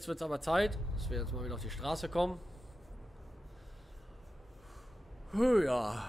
jetzt wird es aber Zeit, dass wir jetzt mal wieder auf die Straße kommen. Ja.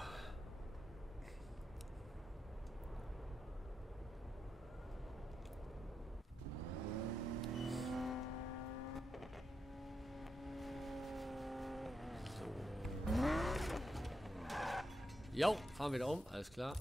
Jo, fahren wieder um, alles klar.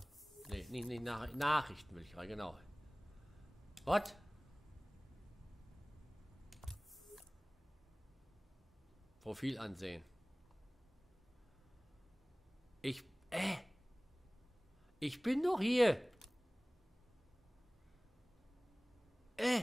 Nee, nicht, nicht nach, Nachrichten will ich rein, genau. Was? Profil ansehen. Ich, äh, ich bin doch hier. Äh.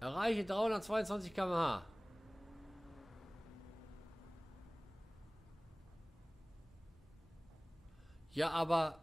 Erreiche 322 km/h. Ja, aber...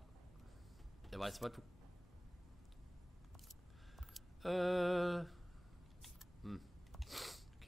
Der weiß was du... Äh...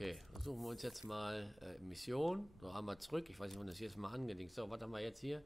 Okay, suchen wir uns jetzt mal äh, Mission. So, einmal zurück. Ich weiß nicht, wann das jetzt mal angedingt. So, was haben wir jetzt hier?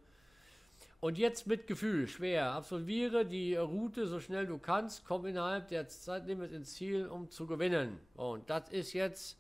Und jetzt mit Gefühl, schwer. Absolviere die Route so schnell du kannst. Komm innerhalb der Zeitlimit ins Ziel, um zu gewinnen. Und das ist jetzt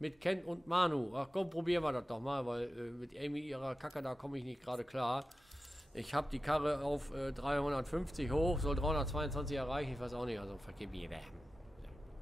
mit Ken und Manu. Ach komm, probieren wir das doch mal, weil äh, mit Amy ihrer Kacke da komme ich nicht gerade klar. Ich habe die Karre auf äh, 350 hoch, soll 322 erreichen, ich weiß auch nicht, also vergib mir.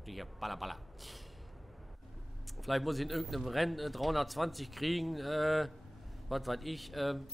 Hier, baller, baller. Vielleicht muss ich in irgendeinem Rennen äh, 320 kriegen, äh, was weiß ich, ähm.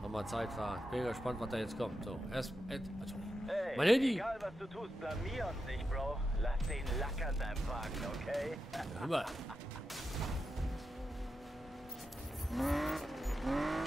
Nochmal Zeit fahren. Bin gespannt, was da jetzt kommt. So, erst, äh, also, hey, mein Handy. Egal, was du tust, blamier uns nicht, Bro. Lass den Lack an deinem Wagen, okay? Hör mal.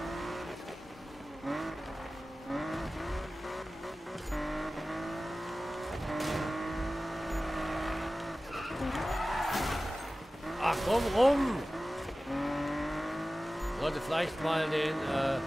Ach, komm rum! Sollte vielleicht mal den, äh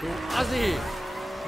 Du Assi!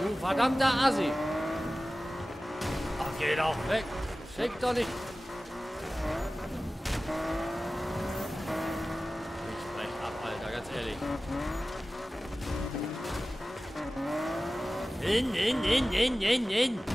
Du verdammter Assi! Ach, geh doch weg! Schick doch nicht! Ich brech ab, Alter, ganz ehrlich. In, in, in, in, in, in!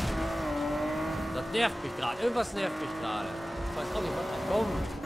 Nervt mich gerade. Irgendwas nervt mich gerade. Ich weiß auch nicht, was da kommt.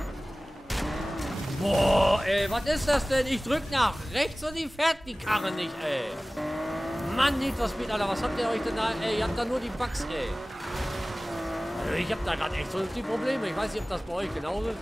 Boah, ey, was ist das denn? Ich drück nach rechts und die fährt die Karre nicht, ey. Mann, nicht was mit, Alter. Was habt ihr euch denn da? Ey, ihr habt da nur die Bugs, ey. Also ich hab da gerade echt so die Probleme. Ich weiß nicht, ob das bei euch genauso ist.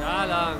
Da lang.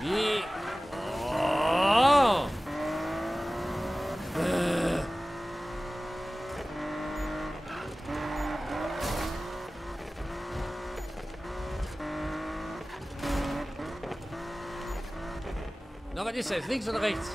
Wie? Oh. Na, was ist das? Links oder rechts?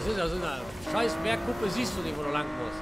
Das ist ja so eine scheiß Bergkuppe, siehst du nicht, wo du lang musst.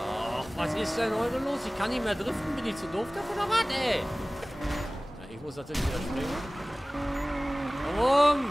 Ach, was ist denn heute los? Ich kann nicht mehr driften. Bin ich zu doof dafür oder was, ey? Ja, ich muss natürlich wieder springen. Warum?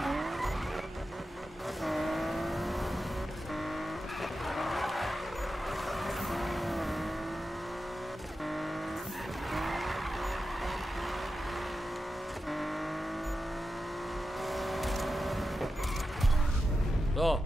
So.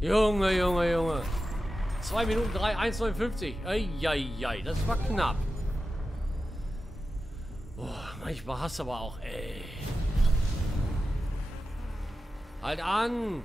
Junge, Junge, Junge. 2 Minuten 3, 1,59. Eieiei, das war knapp. Boah, manchmal hast du aber auch, ey. Halt an!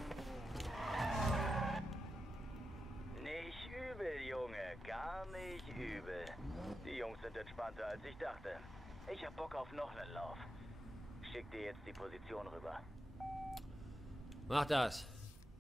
Nicht übel, Junge. Gar nicht übel. Die Jungs sind entspannter, als ich dachte. Ich hab Bock auf noch einen Lauf. Schick dir jetzt die Position rüber. Mach das.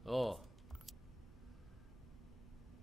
So.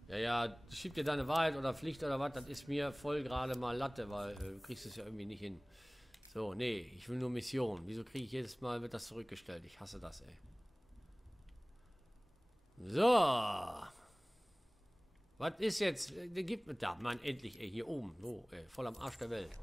Ja, ja, schieb dir deine Wahrheit oder Pflicht oder was, das ist mir voll gerade mal Latte, weil äh, du kriegst es ja irgendwie nicht hin. So, nee, ich will nur Mission. Wieso kriege ich jedes Mal, wird das zurückgestellt? Ich hasse das, ey. So. Was ist jetzt? Äh, Gib mir da, Mann, endlich, ey, hier oben. So, ey, voll am Arsch der Welt.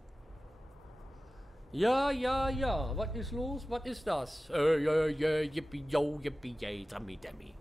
Ja, ja, ja. Was ist los? Was ist das? Äh, ja, ja, yippie, yo, yippie, yay, dami, dami.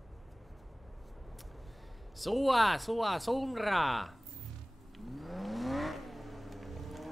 Soa, soa, sonra.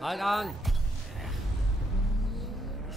Halt an.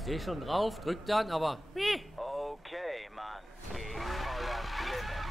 Stehe schon drauf, drück dann, aber... Okay, Mann. Geh voll ans Limit.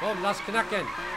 Komm, lass knacken.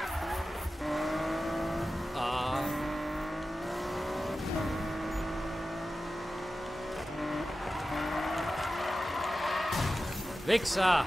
Wichser.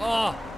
Oh.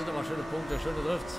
Sind aber schöne Punkte, schöne Drifts.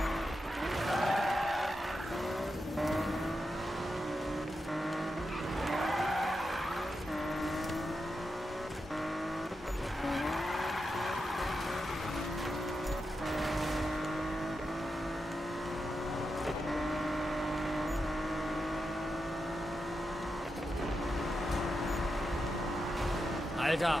Alter.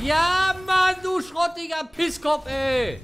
Ja, Mann, du schrottiger Pisskopf, ey.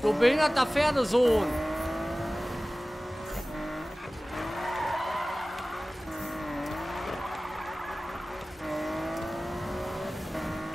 Du behinderter Pferdesohn.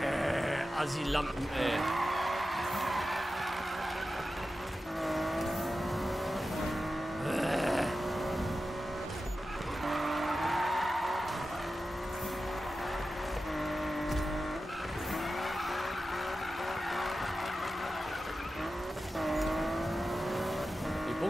Äh, Assi-Lampen, ey.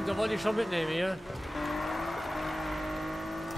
Punkte wollte ich schon mitnehmen hier.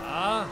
Ah.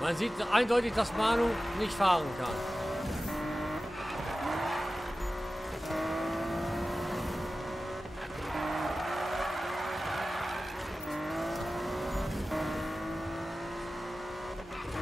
Man sieht eindeutig, dass Manu nicht fahren kann.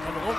Komm rum.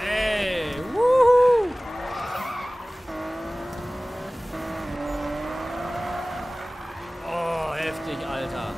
Hey, wuhu! Oh, heftig, Alter.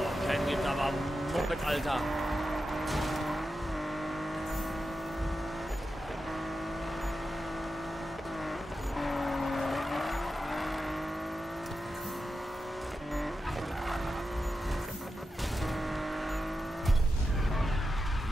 Oh, Ken gibt aber Moped, Alter.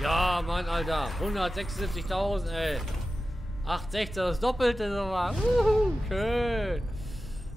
Ja, Mann, Alter. 176.000, ey. 860, das Doppelte sogar. Uhu, schön.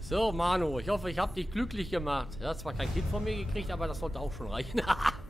So, Manu, ich hoffe, ich habe dich glücklich gemacht. Er hat zwar kein Kind von mir gekriegt, aber das sollte auch schon reichen.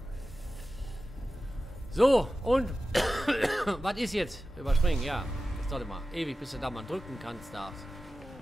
so, und was ist jetzt? Überspringen, ja. Jetzt warte mal. Ewig, bis du da mal drücken kannst, darfst.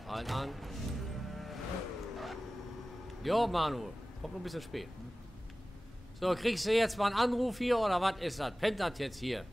Halt an. Jo, Manu. Kommt noch ein bisschen spät. So, kriegst du jetzt mal einen Anruf hier oder was ist das? Pennt das jetzt hier?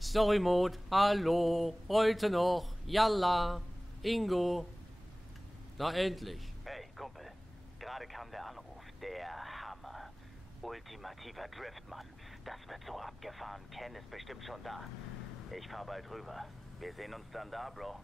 Story Mode, hallo, heute noch, yalla, Ingo. Na endlich. Hey, Kumpel. Gerade kam der Anruf. Der Hammer. Ultimativer Driftmann. So abgefahren. Ken ist bestimmt schon da. Ich fahr bald rüber. Wir sehen uns dann da, Bro.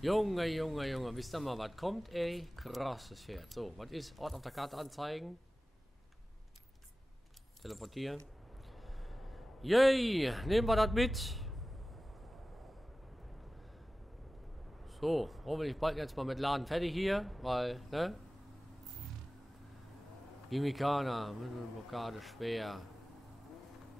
Junge, Junge, Junge, wisst ihr mal, was kommt, ey? Krasses Pferd. So, was ist? Ort auf der Karte anzeigen. Teleportieren. Yay, nehmen wir das mit. So, hoffentlich bald jetzt mal mit Laden fertig hier, weil, ne? Gimikana, Blockade schwer.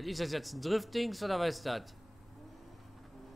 Was ist das jetzt, ein Driftdings oder was ist das?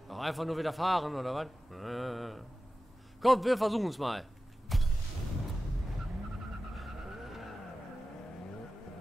Doch einfach nur wieder fahren oder was? Äh. Komm, wir versuchen es mal.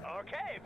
Okay,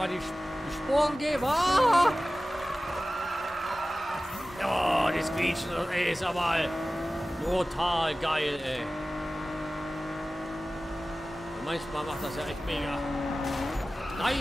mal die, die Sporen geben. Ah! Oh, das Quietschen ist aber brutal geil, ey. Manchmal macht das ja echt mega. Nein!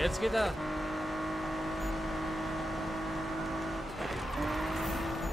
Jetzt geht er.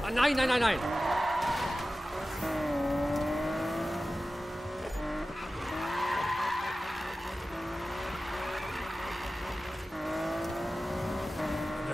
Ah, nein, nein, nein, nein.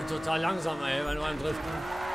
Total langsam, ey, wenn du einen driften.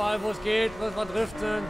Überall, wo es geht, muss man driften.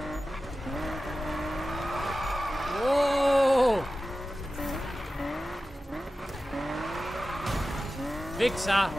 Oh! Wichser!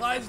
30.000!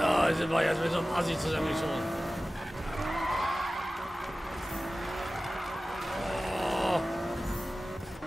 Ja, sind wir jetzt mit so einem Assi zusammengeschossen.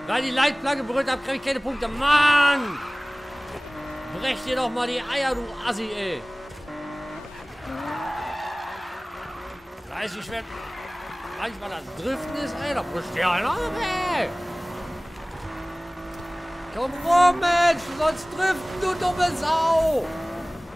Weil die Leitplanke berührt habe, kriege ich keine Punkte. Mann! Brech dir doch mal die Eier, du Assi, ey. Weiß ich, wenn manchmal das Driften ist, ey, da bricht dir einer ab, ey. Komm rum, Mensch, du sollst driften, du dumme Sau.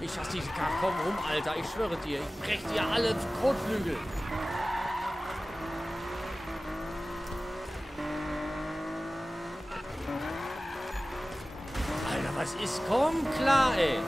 Ich hasse diese Karte. Komm rum, Alter, ich schwöre dir. Ich brech dir alle Kotflügel. Was ist? Komm klar, ey.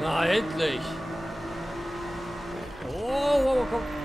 Na, endlich. Oh, oh, oh komm.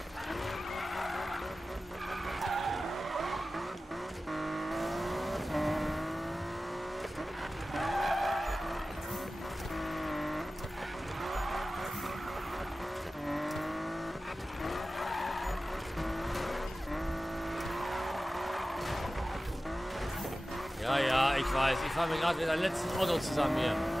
Ich fahre mir gerade mit einem letzten Auto zusammen hier.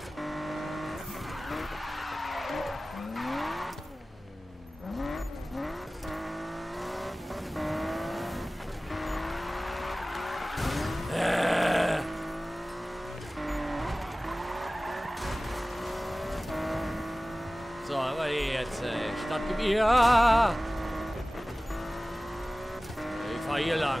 Mal hier lang.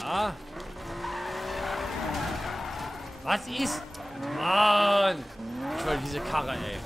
Ja. Was ist? Mann! Ich wollte diese Karre, ey.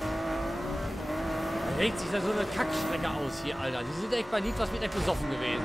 Da regt sich da so eine Kackstrecke aus hier, Alter. Die sind echt bei Need was mit echt besoffen gewesen.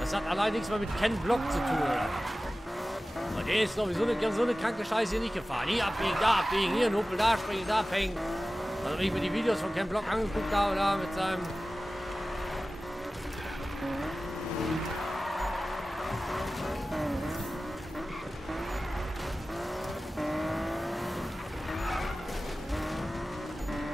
Das hat allein nichts mehr mit Ken Block zu tun, oder? Und der ist sowieso eine, so eine kranke Scheiße hier nicht gefahren. Hier abbiegen, da abbiegen, hier ein Huppel, da springen, da fängen. Also wenn ich mir die Videos von Ken Block angeguckt habe, da mit seinem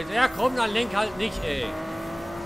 Leute. Ja, komm, dann lenk halt nicht, ey.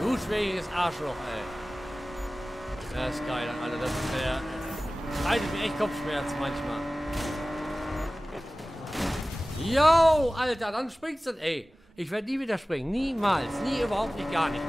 Du schwieriges Arschloch, ey. Das ist geil, Alter. Das ist der... Bereitet mir echt Kopfschmerzen manchmal. Yo, Alter, dann springst du. Ey, ich werde nie wieder springen. Niemals. Nie, überhaupt nicht, gar nicht.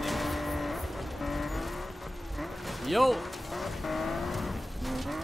Yo.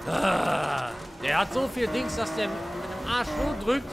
Ah, der hat so viel Dings, dass der mit dem Arsch so drückt,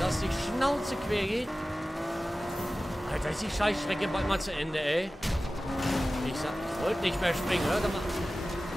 dass die Schnauze quer geht. Alter, ist die Scheißstrecke bald mal zu Ende, ey. Ich sag, ich wollte nicht mehr springen. Hör mal.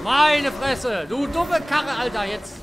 Meine Fresse! Du dumme Karre, Alter! Jetzt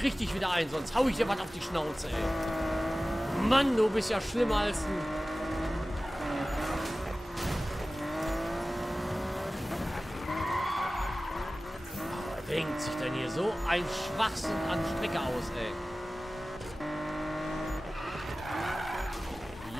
krieg dich wieder ein, sonst hau ich dir was auf die Schnauze, ey. Mann, du bist ja schlimmer als ein... Aber denkt sich denn hier so ein Schwachsinn an Strecke aus, ey.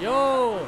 Jo!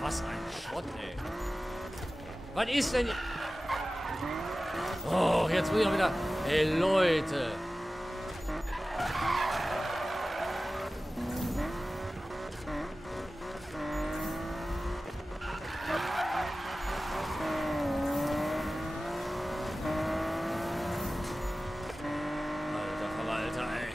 Was Schrott, ey. Was ist denn... Oh, jetzt muss ich auch wieder... Ey, Leute.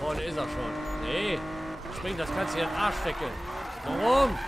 Vorne ist er schon. Nee, spring, das kannst du dir in den Arsch stecken. Warum?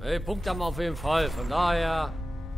Hey, Punkt haben wir auf jeden Fall. Von daher,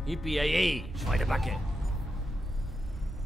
yippie Schweinebacke.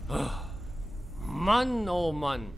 Oh. Mann, oh Mann.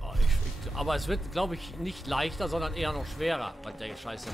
Oh, ich, ich, aber es wird, glaube ich, nicht leichter, sondern eher noch schwerer, was der Scheiße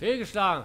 Fehlgeschlagen.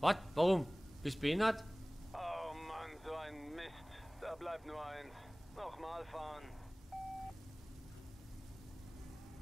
Was? Warum? Bist behindert? Oh Mann, so ein Mist. Da bleibt nur eins. Nochmal fahren.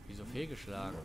Wieso fehlgeschlagen?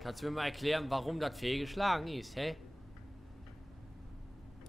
Kannst du mir mal erklären, warum das fehlgeschlagen ist, hä?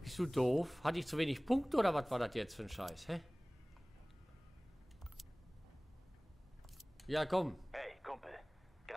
Bist du doof? Hatte ich zu wenig Punkte oder was war das jetzt für ein Scheiß, hä? Ja, komm. Hey, Kumpel.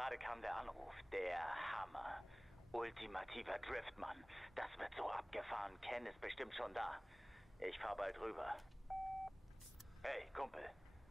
Gerade kam der Anruf. Der Hammer. Ultimativer Driftmann. Das wird so abgefahren. Ken ist bestimmt schon da. Ich fahr bald rüber. Hey, Kumpel.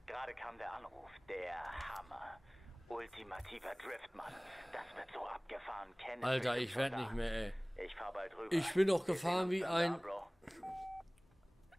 Gerade kam der Anruf. Der Hammer. Ultimativer Driftmann. Das wird so abgefahren. Ken Alter, ich werde da. nicht mehr, ey. Ich fahr bald rüber. Ich bin doch gefahren wie ein- Da.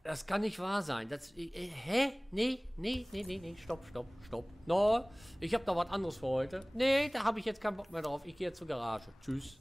Das kann nicht wahr sein. Das, äh, hä? Nee, nee, nee, nee, nee. Stopp, stopp, stopp. No, ich habe da was anderes für heute. Nee, da habe ich jetzt keinen Bock mehr drauf. Ich gehe jetzt zur Garage. Tschüss.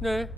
Nee.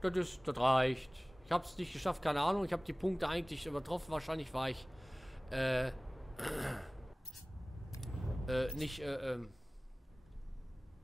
Das ist, das reicht. Ich habe es nicht geschafft, keine Ahnung. Ich habe die Punkte eigentlich übertroffen. Wahrscheinlich war ich äh, äh, nicht, äh, ähm,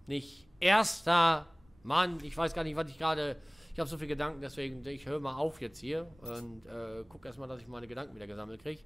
nicht erster Mann. Ich weiß gar nicht, was ich gerade. Ich habe so viele Gedanken, deswegen ich höre mal auf jetzt hier und äh, gucke erstmal, dass ich meine Gedanken wieder gesammelt kriege.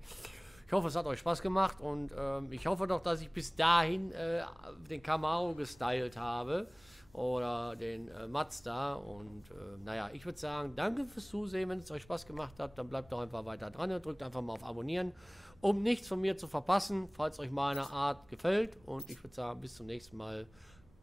Ich hoffe, es hat euch Spaß gemacht und ähm, ich hoffe doch, dass ich bis dahin äh, den Camaro gestylt habe oder den äh, Mazda und äh, naja, ich würde sagen, danke fürs Zusehen, wenn es euch Spaß gemacht hat, dann bleibt doch einfach weiter dran, drückt einfach mal auf Abonnieren, um nichts von mir zu verpassen, falls euch meine Art gefällt und ich würde sagen, bis zum nächsten Mal,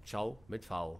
ciao mit V.